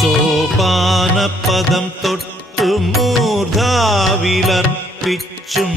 സോപാനപദം തൊട്ടു മൂർധാവിലർപ്പിച്ചും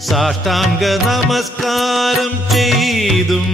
സാഷ്ടാംഗ നമസ്കാരം ചെയ്തും.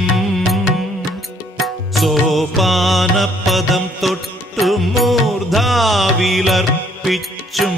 സോപാനപദം തൊട്ടു മൂർധാവിലർപ്പിച്ചും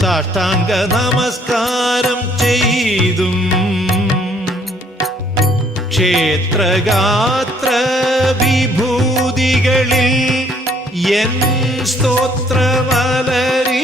സാഷ്ടാംഗ നമസ്കാരം ചെയ്തും. ക്ഷേത്രഗാത്ര വിഭൂതികളിൽ എൻ സ്തോത്രമലരീ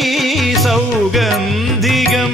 സൗഗന്ധികം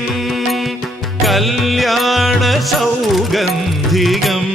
കല്യാണ സൗഗന്ധികം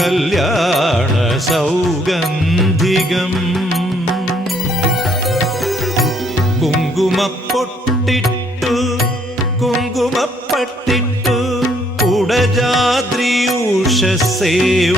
കല്യാണ സൗഗന്ധികം കുങ്കുമപ്പൊട്ടിട്ടു കുങ്കുമപ്പട്ടിട്ടു കുടജാദ്രിയൂഷസേ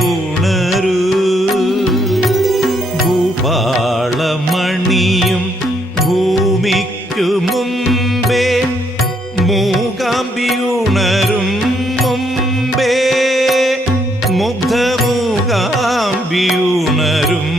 ഉണരൂ. ഭൂപാളമണിയും ഭൂമിക്കു മുമ്പേ മൂകാംബിയുണരും മുമ്പേ മുഗ്ധമൂകാംബിയുണരും